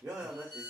不要让他进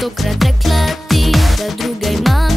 Sto krat rekla ti da druga ima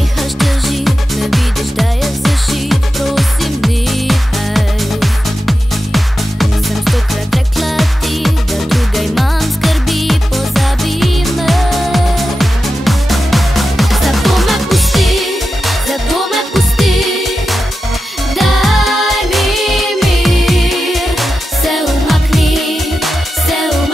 nie chcesz żyć, nie widzisz, daje się.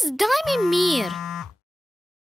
с нами мир!